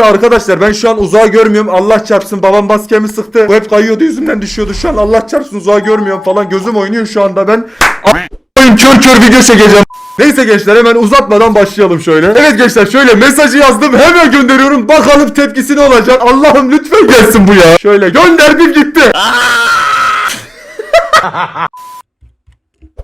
arkadaşlar ben şu an uzağı görmüyorum. Allah çarpsın babam maskemi sıktı. Bu hep kayıyordu yüzümden düşüyordu. Şu an Allah çarpsın uzağı görmüyorum falan. Gözüm oynuyor şu anda ben. A**ayım kör kör video çekeceğim. Neyse gençler hemen uzatmadan başlayalım şöyle. Evet gençler şöyle mesajı yazdım hemen gönderiyorum. Bakalım tepkisi ne olacak. Allah'ım lütfen gelsin bu ya. Şöyle gönderdim gitti.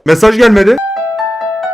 Mesaj gelmedi.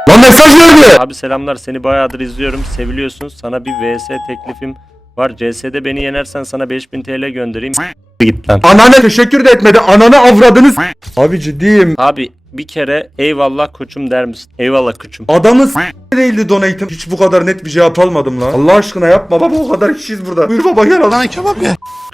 Lan mesaj geldi. Abi selamlar seni bayağıdır izliyorum. Seviliyorsun. Sana bir VS teklifim var. CS'de beni yenersen sana 5000 TL göndereyim. Git lan. Anneanne teşekkür de etmedi. Ananı avradınız. Abi ciddiyim. Abi bir kere eyvallah koçum der misin? Eyvallah koçum. Adamın s- değildi donate'im. Hiç bu kadar net bir cevap almadım lan. Allah aşkına yapma baba o kadar kişiyiz burada. Buyur baba gel al.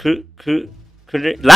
Kı kı kı la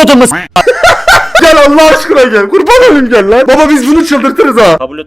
kodumuz Gel Allah aşkına gel. Kurban olayım gel lan. Baba biz bunu çıldırtırız ha. kabul et.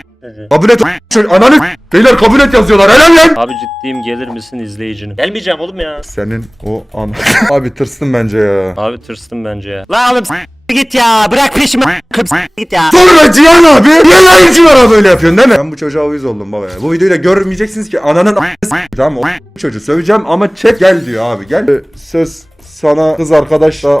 Kabul et. Şöyle ananı beyler kabul et yazıyorlar. Helal lan. Abi ciddiyim gelir misin izleyicinim? Gelmeyeceğim oğlum ya. Senin o an. Abi tırstın bence ya. Abi tırstım bence ya. La oğlum git ya bırak peşimi kıps git ya. Sonra Cihan abi niye yayıncılara böyle yapıyorsun değil mi? Ben bu çocuğa uyuz oldum baba ya. Bu videoyu da görmeyeceksiniz ki ananın a**sı- Tamam o çocuğu söveceğim ama chat gel diyor abi gel. Ee, Söz sana kız arkadaşla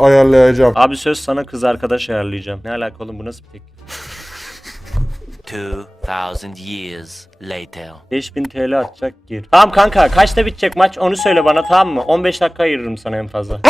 ayarlayacağım. Abi söz sana kız arkadaş ayarlayacağım. Ne alaka oğlum bu nasıl bir teklif? 2000 years later. 5000 TL atacak gir. Tamam kanka kaçta bitecek maç onu söyle bana tamam mı? 15 dakika ayırırım sana en fazla.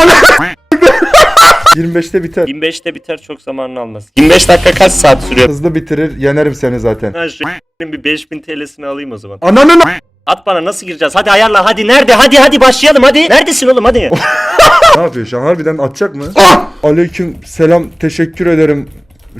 25'te biter. 25'te biter çok zamanını almaz. 25 dakika kaç saat sürüyor? Hızlı bitirir yenerim seni zaten. Ha şu bir 5000 TL'sini alayım o zaman. Ananın a- At bana nasıl gireceğiz? Hadi ayarla hadi nerede? Hadi hadi başlayalım hadi. Neredesin oğlum hadi. ne yapıyor şu an? Harbiden atacak mı? Aleyküm selam teşekkür ederim.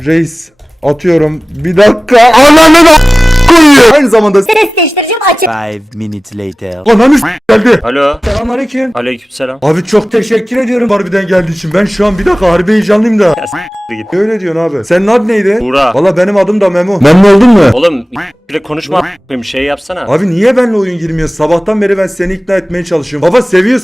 Reis atıyorum. Bir dakika. Ananın a- koyuyor. Aynı zamanda Stres değiştireceğim açık. Five minutes later. ananı geldi. Alo. Selamünaleyküm. Aleykümselam. Abi çok teşekkür ediyorum harbiden geldiği için. Ben şu an bir dakika harbi heyecanlıyım da. Ya s- git. Öyle diyorsun abi. Senin adın neydi? Buğra. Valla benim adım da Memo. Memnun oldun mu? Oğlum bir konuşma a**ayım, şey yapsana. Abi niye benimle oyun girmiyor? Sabahtan beri ben seni ikna etmeye çalışıyorum. Baba seviyoruz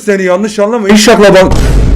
seni yanlış anlama. İnşallah ben...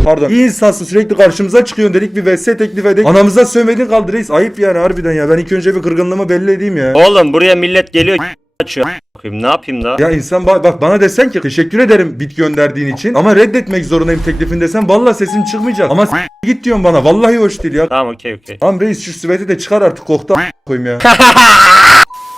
Pardon. İyi insansın sürekli karşımıza çıkıyorsun dedik bir vs teklif edelim. Anamıza sövmedin kaldı reis. Ayıp yani harbiden ya. Ben ilk önce bir kırgınlığımı belli edeyim ya. Oğlum buraya millet geliyor açıyor. Bakayım ne yapayım da? Ya insan ba- bak bana desen ki teşekkür ederim bit gönderdiğin için ama reddetmek zorundayım teklifin desen vallahi sesim çıkmayacak. Ama git diyorsun bana vallahi hoş değil ya. Tamam okey okey. Tamam reis şu süveti de çıkar artık kokta koyayım ya.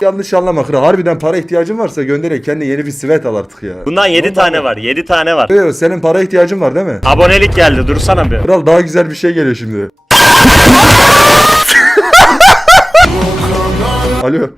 Yanlış anlama kral. Harbiden para ihtiyacın varsa gönder kendine yeni bir sivet al artık ya. Bundan 7 tane var 7 tane var. Yo, senin para ihtiyacın var değil mi? Abonelik geldi dursana bir. Kral daha güzel bir şey geliyor şimdi. Alo.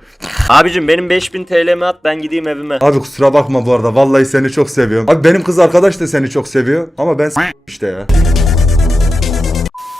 Abicim benim 5000 TL'mi at ben gideyim evime. Abi kusura bakma bu arada. Vallahi seni çok seviyorum. Abi benim kız arkadaş da seni çok seviyor. Ama ben s- işte ya.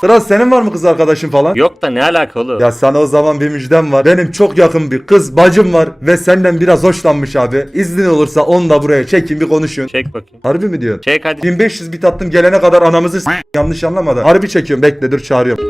Kral senin var mı kız arkadaşın falan? Yok da ne alaka oğlum? Ya sana o zaman bir müjdem var. Benim çok yakın bir kız bacım var ve senden biraz hoşlanmış abi. İznin olursa onu da buraya çekin bir konuşun. Çek bakayım. Harbi mi diyorsun? Çek hadi. 1500 bit attım gelene kadar anamızı s- yanlış anlamadan. Harbi çekiyorum bekle dur çağırıyorum.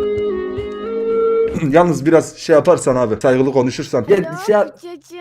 Yalnız biraz şey yaparsan abi saygılı konuşursan. Gel şey yap- Cacığım.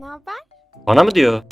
Ne haber? Bana mı diyor?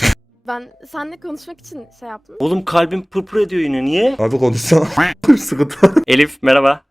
Ben seninle konuşmak için şey yaptım. Oğlum kalbim pırpır ediyor yine niye? Abi konuşsana. Sıkıntı. Elif merhaba.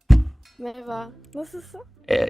Merhaba. Nasılsın? E, e,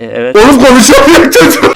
evet. Oğlum konuşamıyor çocuk.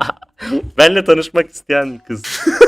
Benle tanışmak isteyen kız.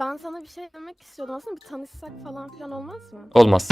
Ben sana bir şey demek istiyordum. Aslında bir tanışsak falan filan olmaz mı? Olmaz.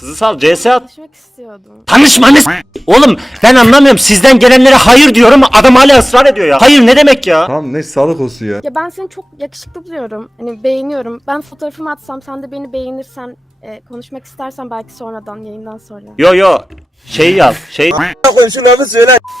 Kızı sal CS at. Tanışmak istiyordum. Tanışma ne s- Oğlum ben anlamıyorum sizden gelenlere hayır diyorum adam hala ısrar ediyor ya. Hayır ne demek ya? tamam ne sağlık olsun ya. Ya ben seni çok yakışıklı buluyorum. Hani beğeniyorum. Ben fotoğrafımı atsam sen de beni beğenirsen e, konuşmak istersen belki sonradan yayından sonra. Yo yo. Şey yap. Şey.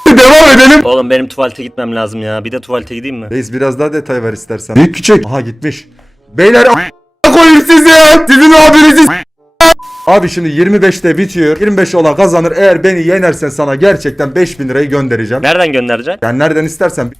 Devam edelim. Oğlum benim tuvalete gitmem lazım ya. Bir de tuvalete gideyim mi? Reis biraz daha detay ver istersen. Büyük küçük. Aha gitmiş. Beyler a- koyayım sizi. Sizin abinizi s- Abi şimdi 25'te bitiyor. 25 olan kazanır. Eğer beni yenersen sana gerçekten 5000 lirayı göndereceğim. Nereden göndereceksin? Yani nereden istersen.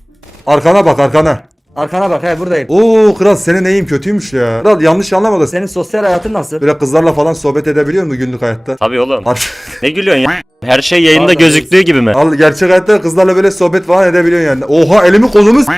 Arkana bak arkana. Arkana bak he buradayım. Oo kral senin neyim kötüymüş ya. Kral yanlış anlama da sen Senin sosyal hayatın nasıl? böyle kızlarla falan sohbet edebiliyor musun günlük hayatta? Tabii oğlum. Har- Ne gülüyorsun ya? Her şey yayında Pardon, gözüktüğü gibi mi? Al gerçek hayatta kızlarla böyle sohbet falan edebiliyorsun yani. Oha elimi kolumu s-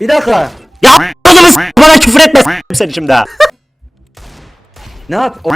Bir dakika. Ya s- bana küfür etme s- seni şimdi ha. Ne yap? O-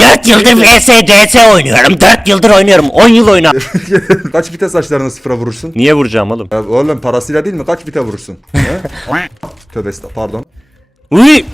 4 yıldır VS CS oynuyorum. 4 yıldır oynuyorum. 10 yıl oyna. Kaç bite saçlarını sıfıra vurursun? Niye vuracağım oğlum? Ya oğlum parasıyla değil mi? Kaç bite vurursun? He? Tövbe estağ- pardon. Uy!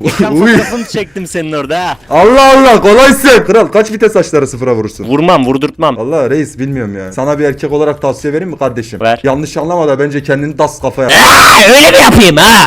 İlkan Uy. fotoğrafını çektim senin orada ha. Allah Allah kolaysın. Kral kaç bite saçları sıfıra vurursun? Vurmam vurdurtmam. Allah reis bilmiyorum ya. Sana bir erkek olarak tavsiye vereyim mi kardeşim? Ver. Yanlış anlama da bence kendini das kafaya. Aa, öyle mi yapayım ha?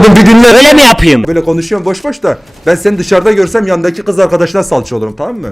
Oğlum bir dinle. Öyle mi yapayım? Böyle konuşuyorum boş boş da ben seni dışarıda görsem yandaki kız arkadaşına salça olurum tamam mı?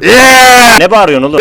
Ne bağırıyorsun oğlum?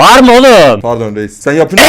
Var mı oğlum? Pardon reis. Sen yapınca...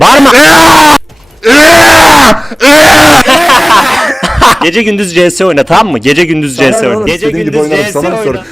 Var mı? Gece gündüz CS oyna tamam mı? Gece gündüz CS Sana ne oyna. oğlum? Gece İstediğin gibi gündüz oynarım, CS sana mı oyna. sorayım?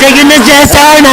Gece gündüz CS oyna.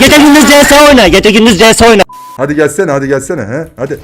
Gece gündüz CS oyna. Gece gündüz CS oyna. Hadi gelsene hadi gelsene he. Hadi.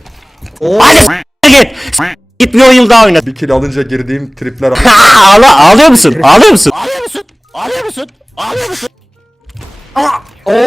Hadi git. Git bir oyun daha oyna. Bir kill alınca girdiğim tripler... Ağla, ağlıyor musun? Ağlıyor musun? Ağlıyor musun? Ağlıyor musun? Ağlıyor musun?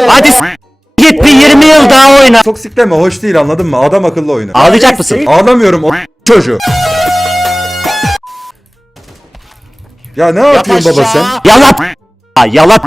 Hadi s- git bir 20 yıl daha oyna. Toksik deme hoş değil anladın mı? Adam akıllı oyna. Ağlayacak mısın? Ağlamıyorum o çocuğu. Ya ne yapıyorsun baba sen? Yalat. Aa, Yalat.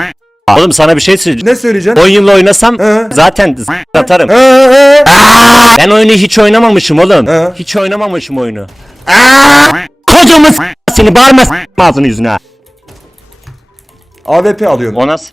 Oğlum sana bir şey söyleyeceğim. Ne söyleyeceksin? 10 yıl oynasam He. zaten s- atarım. Ee, ee. Ben oyunu hiç oynamamışım oğlum. He. Hiç oynamamışım oyunu. Kocaman s- seni bağırma s- ağzını yüzüne. ha. AWP alıyorsun. Ona s-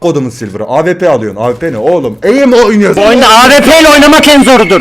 Kodumun silver'ı. AWP alıyorsun. AWP ne oğlum? İyi mi oynuyorsun? Bu oyunda AWP ile oynamak en zorudur.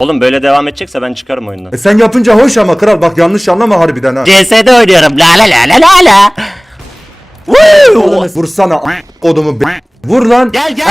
Oğlum böyle devam edecekse ben çıkarım oyundan. E sen yapınca hoş ama kral bak yanlış anlama harbiden ha. CS'de oynuyorum. La la la la la la. Woo! Vursana kodumu be. Vur lan. Gel gel.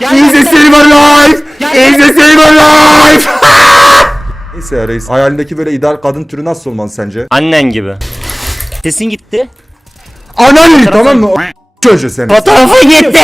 Gel, Easy gel, silver life. Gel, Easy silver life. Neyse ya reis. Hayalindeki böyle ideal kadın türü nasıl olmalı sence? Annen gibi. Sesin gitti. Ananı tamam mı? Çocuğu senin. Fotoğrafı gitti.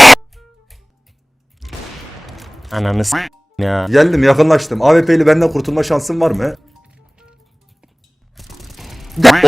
Ananı s- ya. Geldim yakınlaştım. AWP ile benden kurtulma şansın var mı?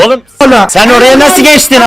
Oğlum Sen oraya nasıl geçtin?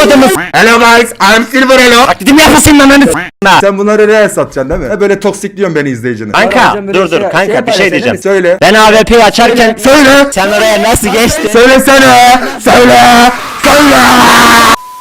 S- Hello guys, I'm Silver Hello. Dedim ya senin ananı s- ha. Sen bunları nereye satacaksın değil mi? Ha böyle toksikliyorsun beni izleyicini. kanka dur dur şey- kanka bir şey diyeceğim. Söyle. Ben AWP'yi açarken Söyle. sen oraya nasıl geçtin? Söylesene. Söyle. Söyle.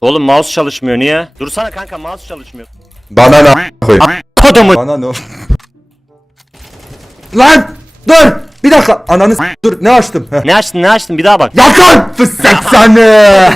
Oğlum mouse çalışmıyor niye? Dursana kanka mouse çalışmıyor. Bana ne koyayım? Kodumu Bana ne? Lan dur. Bir dakika. Ananı s- dur. Ne açtım? Heh. Ne açtın ne açtın bir daha bak. Yakın fıstık seni.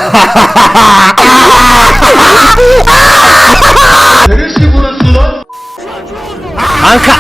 Kanka.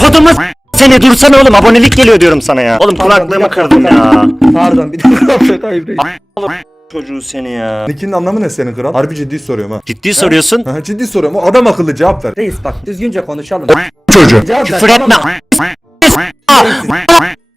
Kodumu s- seni dursana oğlum abonelik geliyor diyorum sana ya. Oğlum kulaklığımı kırdım ya. Pardon bir dakika. Hayır. Çocuğu seni ya. Nick'in anlamı ne senin kral? Harbi ciddi soruyorum ha. Ciddi soruyorsun. Ha, ciddi soruyorum. O adam akıllı cevap ver. Reis bak düzgünce konuşalım. Çocuğu. Cevap ver, Küfür tamam etme. mı?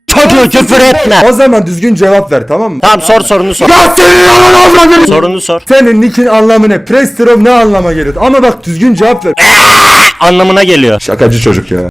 Çocuğu küfür etme. O zaman düzgün cevap ver tamam mı? Tamam sor sorunu sor. Ya senin yalan avradın. Sorunu sor. Senin Nick'in anlamı ne? Prestrom ne anlama geliyor? Ama bak düzgün cevap ver. Anlamına geliyor. Şakacı çocuk ya.